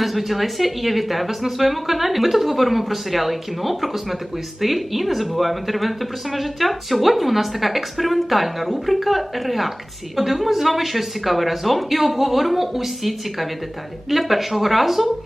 мене звуть Олеся, і я вітаю вас на своєму каналі. Ми тут говоримо про серіали і кіно, про косметику і стиль, і не забуваємо теревенити про саме життя. Сьогодні у нас така експериментальна рубрика реакції. Подивимось з вами щось цікаве разом і обговоримо усі цікаві деталі. Для першого разу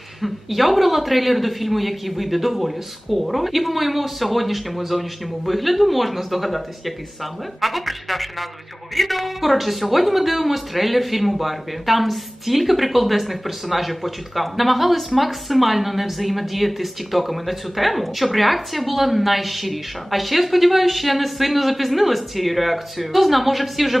я обрала трейлер до фільму, який вийде доволі скоро, і по моєму сьогоднішньому і зовнішньому вигляду можна здогадатись, який саме. Або прочитавши назву цього відео. Коротше, сьогодні ми дивимось трейлер фільму Барбі. Там стільки приколдесних персонажів по чуткам. Намагалась максимально не взаємодіяти з тіктоками на цю тему, щоб реакція була найщиріша. А ще я сподіваюся, що я не сильно запізнилась з цією реакцією. Хто зна, може всі вже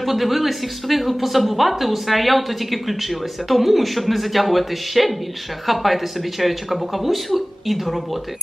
подивились і встигли позабувати усе, а я ото тільки включилася. Тому, щоб не затягувати ще більше, хапайте собі чайочок або кавусю і до роботи.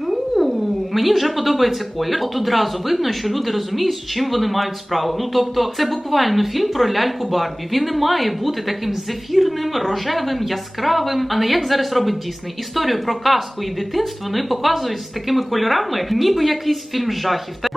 У, Мені вже подобається колір. От одразу видно, що люди розуміють, з чим вони мають справу. Ну тобто, це буквально фільм про ляльку Барбі. Він не має бути таким зефірним, рожевим, яскравим. А не як зараз робить Дісней. Історію про казку і дитинство вони показують з такими кольорами, ніби якийсь фільм жахів. Та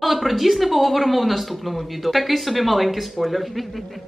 але про Дісней поговоримо в наступному відео. Такий собі маленький спойлер.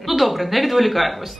Ну добре, не відволікаємось.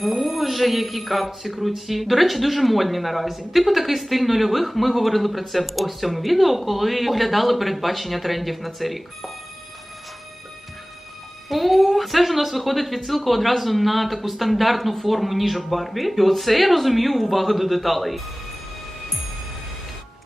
Боже, які капці круті. До речі, дуже модні наразі. Типу такий стиль нульових. Ми говорили про це в ось цьому відео, коли оглядали передбачення трендів на цей рік. О, це ж у нас виходить відсилка одразу на таку стандартну форму ніжок Барбі. І оце я розумію увагу до деталей.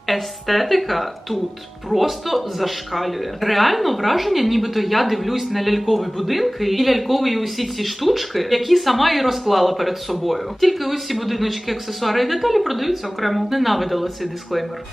Естетика тут просто зашкалює. Реально враження, нібито я дивлюсь на лялькові будинки і лялькові усі ці штучки, які сама і розклала перед собою. Тільки усі будиночки, аксесуари і деталі продаються окремо. Ненавидела цей дисклеймер.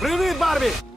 Привіт, Барбі!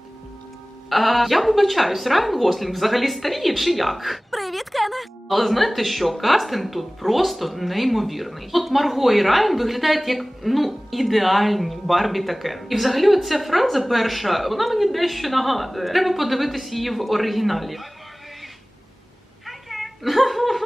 А я вибачаюсь, Райан Гослінг взагалі старіє чи як? Привіт, Кене! Але знаєте що, кастинг тут просто неймовірний. От Марго і Райан виглядають як ну ідеальні Барбі та Кен. І взагалі, оця фраза перша, вона мені дещо нагадує. Треба подивитись її в оригіналі.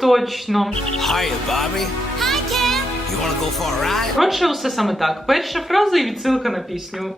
Точно. Hiya, Bobby. Hi, Ken! You wanna go for a ride? Коротше, усе саме так. Перша фраза і відсилка на пісню.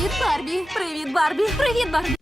Привіт, Барбі! Привіт, Барбі! Привіт, Барбі!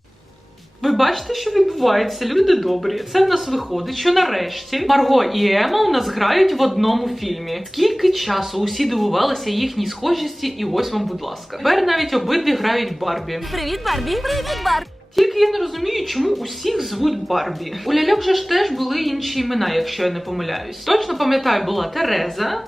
Ви бачите, що відбувається, люди добрі. Це в нас виходить, що нарешті Марго і Ема у нас грають в одному фільмі. Скільки часу усі дивувалися їхній схожісті, і ось вам, будь ласка. Тепер навіть обидві грають Барбі. Привіт, Барбі! Привіт, Барбі! Тільки я не розумію, чому усіх звуть Барбі. У ляльок же ж теж були інші імена, якщо я не помиляюсь. Точно пам'ятаю, була Тереза.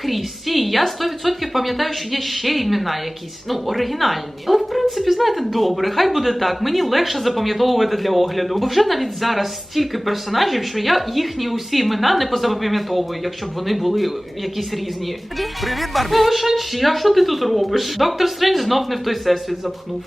Крісті, і я 100% пам'ятаю, що є ще імена якісь, ну, оригінальні. Але в принципі, знаєте, добре, хай буде так. Мені легше запам'ятовувати для огляду. Бо вже навіть зараз стільки персонажів, що я їхні усі імена не позапам'ятовую, якщо б вони були якісь різні. Привіт, Барбі! О, Шанчі, а що ти тут робиш? Доктор Стрендж знов не в той всесвіт запхнув.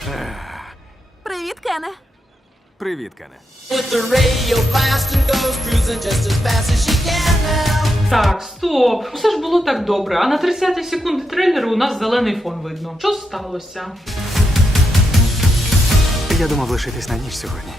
Привіт, Кене! Привіт, Кене. Так, стоп. Усе ж було так добре. А на 30 секунди трейлеру у нас зелений фон видно. Що сталося? Я думав лишитись на ніч сьогодні.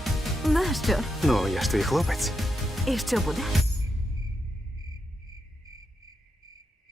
Нащо? Ну, я ж твій хлопець. І що буде?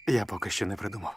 Я поки що не придумав.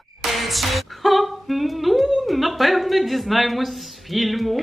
Ха, ну, напевне, дізнаємось з фільму.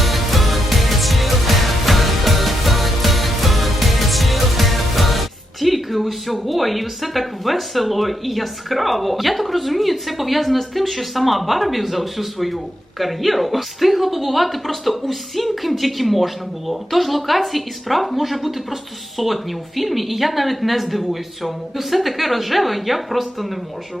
Стільки усього, і все так весело і яскраво. Я так розумію, це пов'язано з тим, що сама Барбі за усю свою кар'єру встигла побувати просто усім, ким тільки можна було. Тож локацій і справ може бути просто сотні у фільмі, і я навіть не здивуюсь цьому. І все таке рожеве я просто не можу.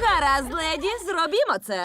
Гаразд, леді, зробімо це.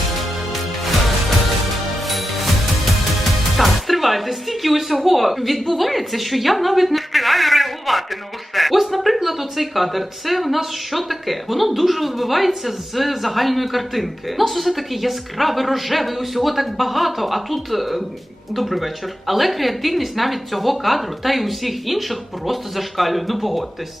Так, стільки усього відбувається, що я навіть не встигаю реагувати на усе. Ось, наприклад, оцей кадр. Це в нас що таке? Воно дуже вибивається з загальної картинки. У нас усе таке яскраве, рожеве, усього так багато. А тут е, добрий вечір. Але креативність навіть цього кадру та й усіх інших просто зашкалює. Ну погодьтесь.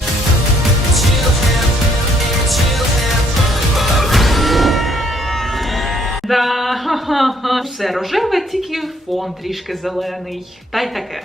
Да. Все рожеве, тільки фон трішки зелений. Та й таке.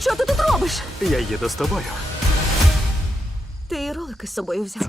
Що ти тут робиш? Я їду з тобою. Ти ролики з собою взяв.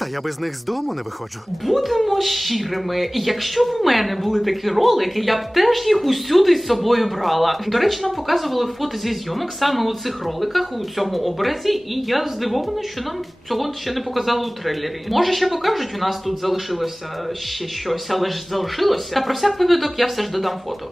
Та я без них з дому не виходжу. Будемо щирими. Якщо б у мене були такі ролики, я б теж їх усюди з собою брала. До речі, нам показували фото зі зйомок саме у цих роликах, у цьому образі, і я здивована, що нам цього ще не показали у трейлері. Може, ще покажуть, у нас тут залишилося ще щось, але ж залишилося. Та про всяк випадок я все ж додам фото.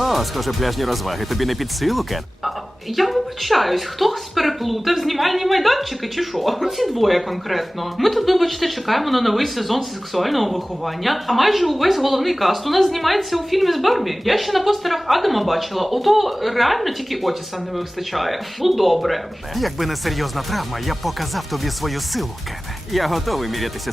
О, схоже, пляжні розваги тобі не під силу, Кен. А, я вибачаюсь, хтось переплутав знімальні майданчики чи що? Ці двоє конкретно. Ми тут, вибачте, чекаємо на новий сезон сексуального виховання. А майже увесь головний каст у нас знімається у фільмі з Барбі. Я ще на постерах Адама бачила, ото реально тільки Отіса не вистачає. Ну добре. Якби не серйозна травма, я б показав тобі свою силу, Кене. Я готовий мірятися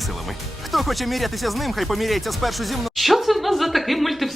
силами. Хто хоче мірятися з ним, хай поміряється спершу зі мною.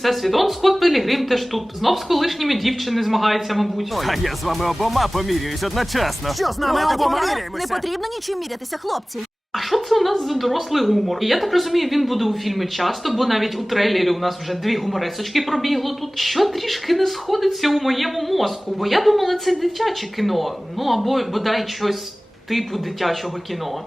Мультивсесвіт? Он Скотт Пілігрім теж тут. Знов з колишніми дівчини змагається, мабуть. А я з вами обома поміряюсь одночасно. Що з нами так обома? Не потрібно нічим мірятися, хлопці. А що це у нас за дорослий гумор? І я так розумію, він буде у фільмі часто, бо навіть у трейлері у нас вже дві гуморесочки пробігло тут. Що трішки не сходиться у моєму мозку, бо я думала, це дитяче кіно. Ну або бодай щось. Типу дитячого кіно.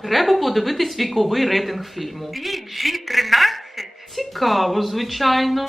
Треба подивитись віковий рейтинг фільму. PG-13? Цікаво, звичайно.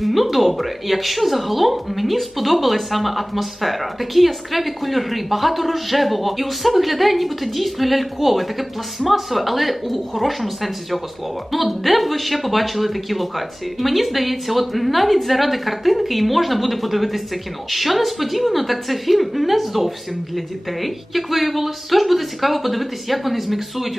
Ну добре, якщо загалом мені сподобалась саме атмосфера, такі яскраві кольори, багато рожевого, і усе виглядає нібито дійсно лялькове, таке пластмасове, але у хорошому сенсі цього слова. Ну де б ви ще побачили такі локації? Мені здається, от навіть заради картинки і можна буде подивитись це кіно. Що несподівано, так це фільм не зовсім для дітей, як виявилось. Тож буде цікаво подивитись, як вони зміксують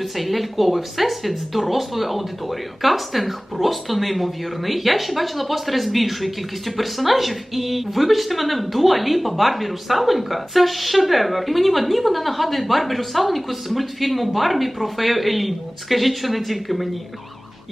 у цей ляльковий всесвіт з дорослою аудиторією. Кастинг просто неймовірний. Я ще бачила постери з більшою кількістю персонажів, і вибачте мене, Дуа Ліпа Барбі Русалонька це шедевр. І мені в одній вона нагадує Барбі Русалоньку з мультфільму Барбі про фею Еліну. Скажіть, що не тільки мені.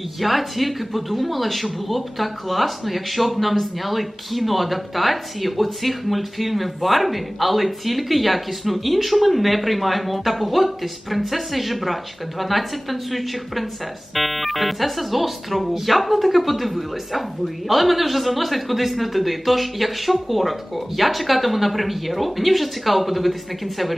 Я тільки подумала, що було б так класно, якщо б нам зняли кіноадаптації оцих мультфільмів Барбі, але тільки якісну іншу ми не приймаємо. Та погодьтесь, принцеса і жебрачка, 12 танцюючих принцес. Принцеса з острову. Я б на таке подивилась, а ви? Але мене вже заносять кудись не туди. Тож, якщо коротко, я чекатиму на прем'єру. Мені вже цікаво подивитись на кінцевий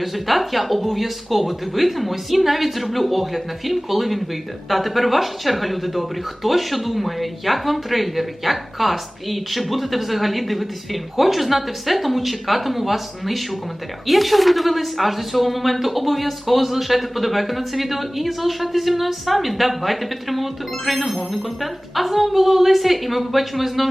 результат. Я обов'язково дивитимусь і навіть зроблю огляд на фільм, коли він вийде. Та тепер ваша черга, люди добрі. Хто що думає, як вам трейлер, як каст, і чи будете взагалі дивитись фільм? Хочу знати все, тому чекатиму вас нижче у коментарях. І якщо ви додивились аж до цього моменту, обов'язково залишайте подобайки на це відео і залишайтесь зі мною самі. Давайте підтримувати україномовний контент. А з вами була Олеся, і ми побачимось знову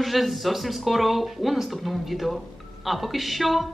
вже зовсім скоро у наступному відео. А поки що,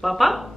па-па!